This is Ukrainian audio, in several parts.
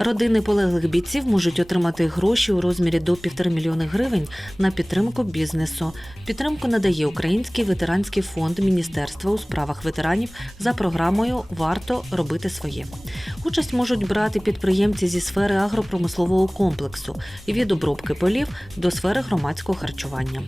Родини полеглих бійців можуть отримати гроші у розмірі до 1,5 мільйони гривень на підтримку бізнесу. Підтримку надає Український ветеранський фонд Міністерства у справах ветеранів за програмою Варто робити своє. Участь можуть брати підприємці зі сфери агропромислового комплексу і від обробки полів до сфери громадського харчування.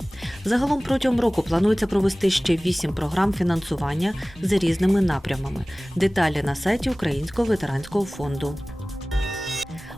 Загалом протягом року планується провести ще вісім програм фінансування за різними напрямами. Деталі на сайті Українського ветеранського фонду.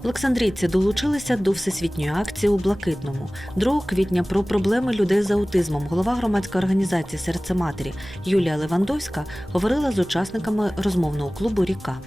Олександрійці долучилися до всесвітньої акції у Блакитному. 2 квітня про проблеми людей з аутизмом голова громадської організації Серце матері Юлія Левандовська говорила з учасниками розмовного клубу Ріка.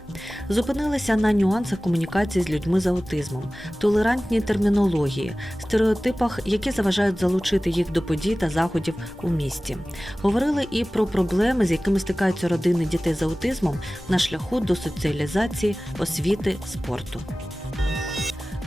Зупинилися на нюансах комунікації з людьми з аутизмом, толерантній термінології, стереотипах, які заважають залучити їх до подій та заходів у місті. Говорили і про проблеми, з якими стикаються родини дітей з аутизмом на шляху до соціалізації, освіти, спорту.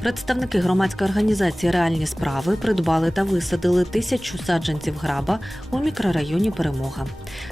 Представники громадської організації Реальні справи придбали та висадили тисячу саджанців граба у мікрорайоні Перемога.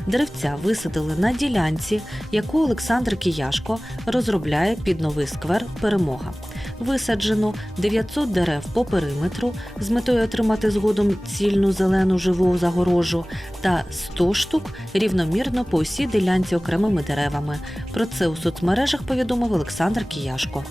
Деревця висадили на ділянці, яку Олександр Кияшко розробляє під новий сквер Перемога. Висаджено 900 дерев по периметру з метою отримати згодом цільну зелену живу загорожу та 100 штук рівномірно по усій ділянці окремими деревами. Про це у соцмережах повідомив Олександр Кияшко.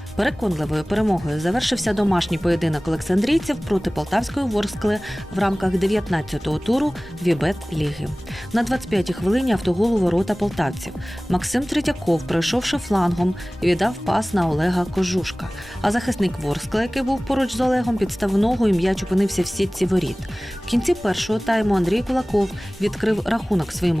Переконливою перемогою завершився домашній поєдинок олександрійців проти полтавської Ворскли в рамках 19-го туру Вібет Ліги. На 25-й хвилині автогол у ворота полтавців. Максим Третьяков, пройшовши флангом, віддав пас на Олега Кожушка. А захисник Ворскли, який був поруч з Олегом, підстав ногу і м'яч опинився в сітці воріт. В кінці першого тайму Андрій Кулаков відкрив рахунок своїм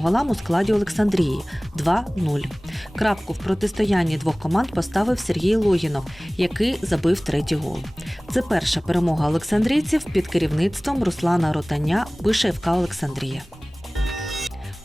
голам у складі Олександрії 2-0. Крапку в протистоянні двох команд поставив Сергій Логінов, який забив третій гол. Це перша перемога олександрійців під керівництвом Руслана Ротаня, пише ФК Олександрія.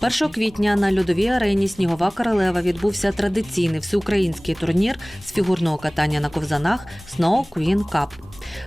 1 квітня на льодовій арені Снігова королева відбувся традиційний всеукраїнський турнір з фігурного катання на ковзанах Snow Queen Cup.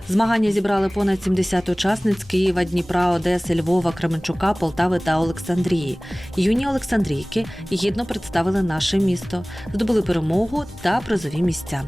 Змагання зібрали понад 70 учасниць Києва, Дніпра, Одеси, Львова, Кременчука, Полтави та Олександрії. Юні Олександрійки гідно представили наше місто, здобули перемогу та призові місця.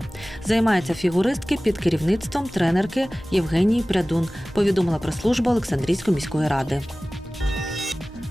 Займаються фігуристки під керівництвом тренерки Євгенії Прядун, повідомила прес-служба Олександрійської міської ради.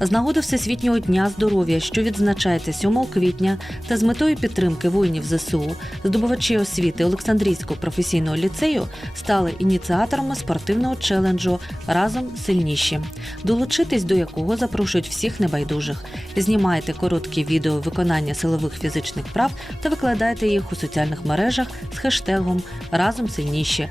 З нагоди Всесвітнього дня здоров'я, що відзначається 7 квітня, та з метою підтримки воїнів ЗСУ, здобувачі освіти Олександрійського професійного ліцею стали ініціаторами спортивного челенджу разом сильніші, долучитись до якого запрошують всіх небайдужих. Знімайте короткі відео виконання силових фізичних прав та викладайте їх у соціальних мережах з хештегом Разом сильніші.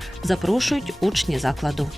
Запрошують учні закладу.